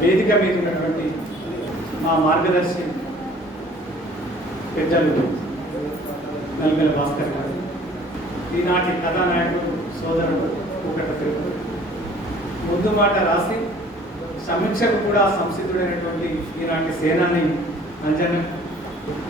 వేదిక మీద ఉన్నటువంటి మా మార్గదర్శి పెద్దలు నల్గల భాస్కర్ గారు ఈనాటి కథానాయకుడు సోదరుడు ఒకట తెలుగు ముందు మాట రాసి సమీక్షకు కూడా సంసిద్ధుడైనటువంటి ఈనాటి సేనాని అంజన్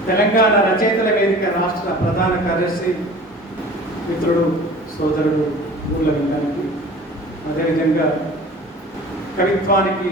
తెలంగాణ రచయితల వేదిక రాష్ట్ర ప్రధాన కార్యదర్శి మిత్రుడు సోదరుడు ఊళ్ళ విందానికి అదేవిధంగా కవిత్వానికి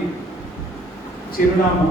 చిరునామా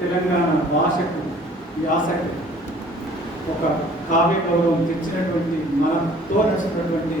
తెలంగాణ భాషకు యాసకు ఒక కావ్య గౌరవం తెచ్చినటువంటి మనతో నచ్చినటువంటి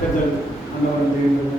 పెద్దలు అన్నవరం దేవుడు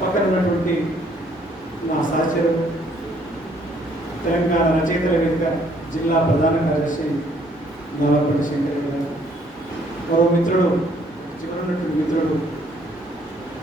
పక్కన ఉన్నటువంటి నా సహచరు తెలంగాణ రచయితల వేదిక జిల్లా ప్రధాన కార్యదర్శి దాదాపల్లి శంకర్ గారు. మరో మిత్రుడు చివరున్నటువంటి మిత్రుడు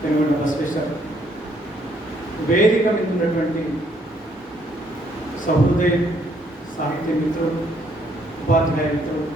తెలంగాణ బసవేశ్వర్. వేదిక మీద ఉన్నటువంటి సాహిత్య మిత్రుడు ఉపాధ్యాయ మిత్రుడు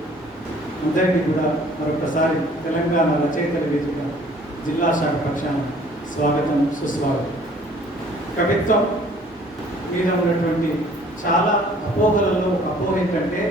అందరినీ కూడా మరొకసారి తెలంగాణ రచయితల వేదిక జిల్లా శాఖ పక్షాన స్వాగతం సుస్వాగతం. కవిత్వం మీద ఉన్నటువంటి చాలా అపోహలలో ఒక అపోహ ఏంటంటే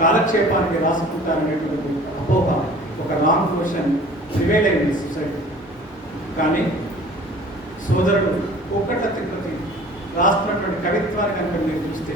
కాలక్షేపానికి రాసుకుంటారనేటువంటి అపోహ ఒక రాంగ్ క్వశ్చన్ ప్రివేల్ అయింది సొసైటీ. కానీ సోదరుడు ఒక్కట తిరుపతి రాస్తున్నటువంటి కవిత్వాన్ని కనుక మీరు చూస్తే.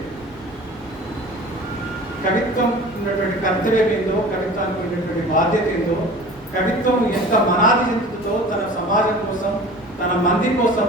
కవిత్వం ఉన్నటువంటి కర్తవ్యం ఏందో కవిత్వానికి ఉన్నటువంటి బాధ్యత ఏందో కవిత్వం ఎంత మనాది చెందుతుందో తన సమాజం కోసం తన మంది కోసం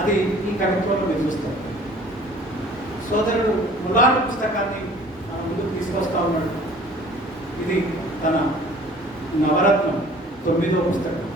అది ఈ కవిత్వంలో మీరు చూస్తాం. సోదరుడు ములాడు పుస్తకాన్ని మన ముందుకు తీసుకొస్తా ఉన్నాడు. ఇది తన నవరత్నం తొమ్మిదో పుస్తకం.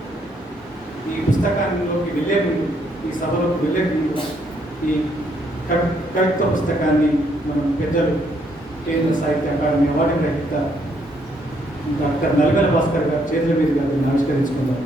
ఈ పుస్తకాలలోకి వెళ్ళే ముందు ఈ సభలోకి వెళ్ళే ముందు ఈ కవిత్వ పుస్తకాన్ని మనం పెద్దలు కేంద్ర సాహిత్య అకాడమీ అవార్డు గ్రహీత డాక్టర్ నల్గల భాస్కర్ గారు చేతుల మీదుగా దీన్ని ఆవిష్కరించుకుందాం.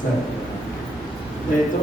సరే దయతో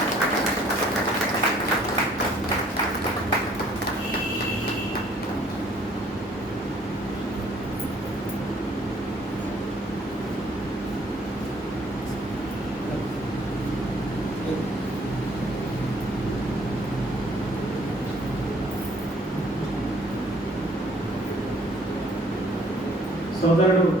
సోదరుడు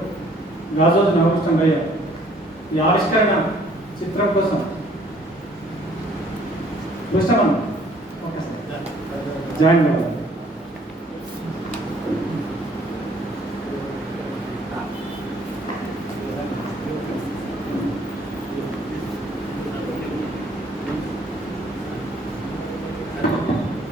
రాజోజు నవకృష్ణయ్య ఈ ఆవిష్కరణ చిత్రం కోసం. కృష్ణమన్. జాయిన్ అవ్వాలి